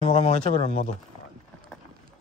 mismo que hemos hecho, pero en moto.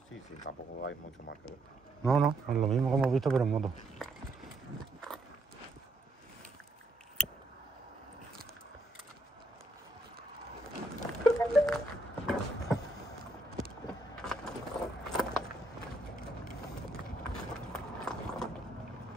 Sí, sí, tampoco hay mucho más que ver. No, no, es lo mismo que hemos visto, pero en moto.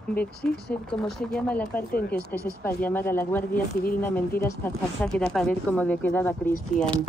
Bexig cómo se llama la parte en que estés es para llamar a la Guardia Civil na mentiras jajaja que era para ver cómo le quedaba Cristian.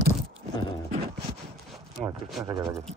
No, Cristian se queda aquí.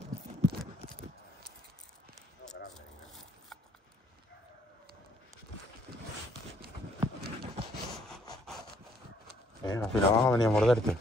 Eh, así la vamos a venir a morderte.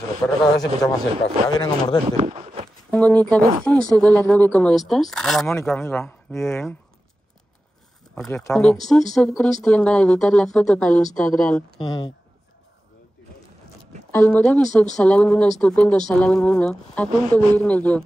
Se los perros cada vez se pican más cerca. Al final vienen a morderte. Mónica Bexig se la robe ¿cómo estás? Hola Mónica, amiga. Bien. Aquí estamos. Bexig Cristian va a editar la foto para el Instagram. Ujú. Almoravi Seb Salaun 1 estupendo Salaun 1, a punto de irme yo.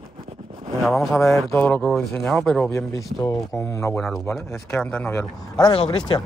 Venga, vamos a ver todo lo que os he enseñado, pero bien visto con una buena luz, ¿vale? Es que antes no había luz. Ahora vengo, Cristian.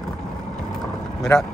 Mirad.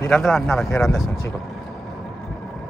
Mirad las naves, qué grandes son, chicos.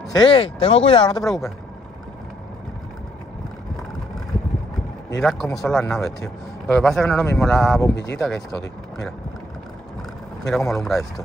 Sí, tengo cuidado, no te preocupes. Mirad cómo son las naves, tío. Lo que pasa es que no es lo mismo la bombillita que esto, tío. Mira. Mira cómo alumbra esto.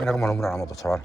Mira cómo alumbra la moto, chaval.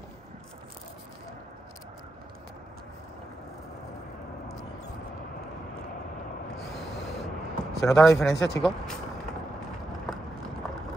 ¿Se nota la diferencia, chicos?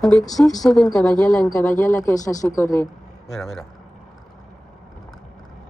Bexig Seb en Caballala en Caballala que es así corre. Mira, mira.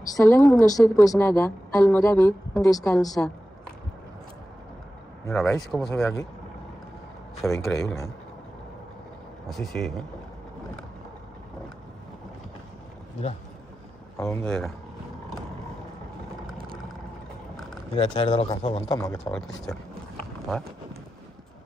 Salaun 1 Seb pues nada, Almoravi, descansa. Mira, ¿veis cómo se ve aquí? Se ve increíble, ¿eh? Así sí, ¿eh? Mira. ¿A dónde era? Mira, este es de los cazados fantasmas que estaba el Cristian. ¿Vale?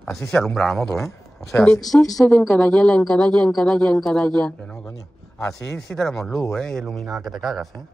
Así se alumbra la moto, ¿eh? O sea, así- Bexig Seb en Caballala en Caballa en Caballa en Caballa. que no, coño. Así sí tenemos luz, ¿eh? Iluminada que te cagas, ¿eh?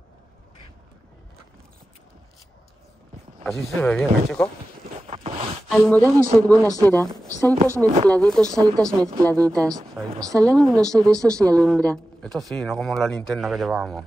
Así se ve bien, ¿eh, chicos? Almoravi Seb buenasera, saltos mezcladitos saltas mezcladitas. Salaun no se besos y alumbra. Esto sí, no como la linterna que llevábamos.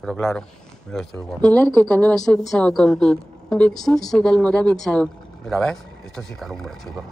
Pero claro, mira esto guapo. Pilar que canoa Seb chao compit. Bexig Seb Almoravi chao. Mira, ¿ves? Esto sí que alumbra, chicos.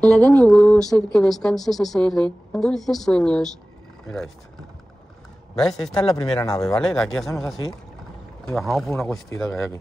La Dani Seb que descanses SR, dulces sueños. Mira esto. ¿Ves? Esta es la primera nave, ¿vale? De aquí hacemos así y bajamos por una cuestita que hay aquí.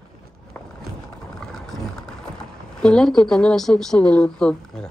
Pilar que canoa Seb se de lujo. Mira,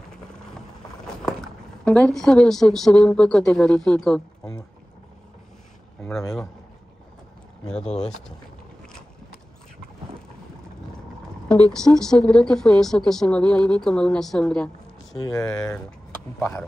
Barzabel Seb se ve un poco terrorífico. hombre. Hombre, amigo. Mira todo esto. Bexig Seb bro que fue eso que se movió ahí vi como una sombra. Sí, eh, un pájaro.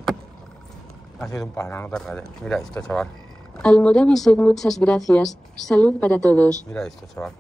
Ha sido un pájaro, no te rayes. Mira esto, chaval. Almoravi Seb muchas gracias, salud para todos. Mira esto, chaval.